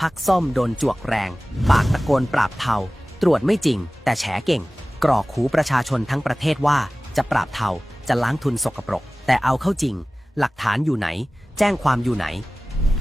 พักซ่อมโดนจวกแรง ปากตะโกนปราบเทา ตรวจไม่จริง แต่แฉเก่ง กรอกหูประชาชนทั้งประเทศว่า จะปราบเทาจะล้างทุนสกปรก แต่เอาเข้าจริง หลักฐานอยู่ไหน แจ้งความอยู่ไหน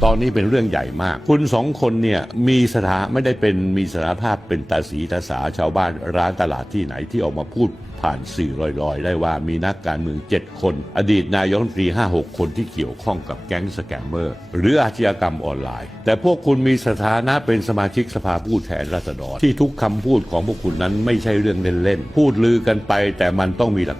ตอนนี้เป็นเรื่องใหญ่มาก คุณสองคนเนี่ยมีสถาไม่ได้เป็นมีสถาภาพเป็นตาสีตาสาชาวบ้านร้านตลาดที่ไหนที่ออกมาพูดผ่านสื่อลอยๆ ได้ว่ามีนักการเมือง 7 คน อดีตนายกรัฐมนตรี 5-6 คนที่เกี่ยวข้องกับแก๊งสแกมเมอร์ หรืออาชญากรรมออนไลน์ แต่พวกคุณมีสถานะเป็นสมาชิกสภาผู้แทนราษฎร ที่ทุกคำพูดของพวกคุณนั้นไม่ใช่เรื่องเล่นๆ พูดลือกันไป แต่มันต้องมีหลัก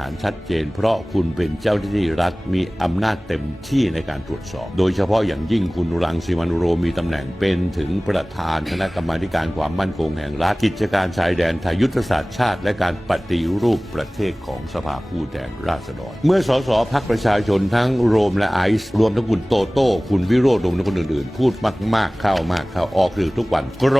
ฐานชัดเจน เพราะคุณเป็นเจ้าหน้าที่รัฐมีอำนาจเต็มที่ในการตรวจสอบ โดยเฉพาะอย่างยิ่งคุณณรังสิมันโรมีตำแหน่งเป็นถึงประธานคณะกรรมาการความมั่นคงแห่งรัฐกิจการชายแดนไทยยุทธศาสตร์ชาติ และการปฏิรูปประเทศของสภาผู้แทนราษฎร เมื่อสสพักประชาชนทั้งโรมและไอซ์รวมทั้งคุณโตโต้คุณวิโรธรวมทั้งคนอื่นๆ พูดมากๆเข้ามากเข้าออกสื่อทุกวันกร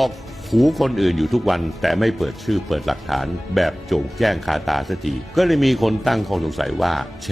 อก หูคนอื่นอยู่ทุกวัน แต่ไม่เปิดชื่อเปิดหลักฐาน แบบโจงแจ้งคาตาสักทีก็เลยมีคนตั้งข้อสงสัยว่า แฉ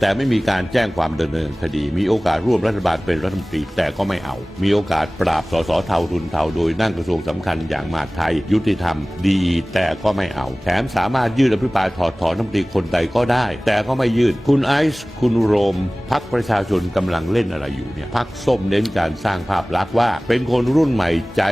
แต่ไม่มีการแจ้งความดำเนินคดี มีโอกาสร่วมรัฐบาลเป็นรัฐมนตรีแต่ก็ไม่เอา มีโอกาสปราบสสเทาทุนเทาโดยนั่งกระทรวงสำคัญอย่างมหาดไทย ยุติธรรม ดี แต่ก็ไม่เอา แถมสามารถยื่นอภิปรายถอดถอนรัฐมนตรีคนใดก็ได้ แต่ก็ไม่ยื่นคุณไอซ์คุณโรมพักประชาชนกำลังเล่นอะไรอยู่เนี่ยพักส้มเน้นการสร้างภาพลักษณ์ว่า เป็นคนรุ่นใหม่ใจ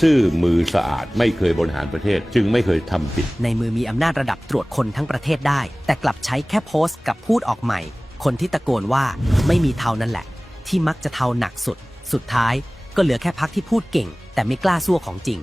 ซื่อมือสะอาด ไม่เคยบริหารประเทศ จึงไม่เคยทำผิด ในมือมีอำนาจระดับตรวจคนทั้งประเทศได้ แต่กลับใช้แค่โพสต์กับพูดออกใหม่ คนที่ตะโกนว่าไม่มีเทานั่นแหละ ที่มักจะเทาหนักสุด สุดท้าย ก็เหลือแค่พักที่พูดเก่ง แต่ไม่กล้าสู้ของจริง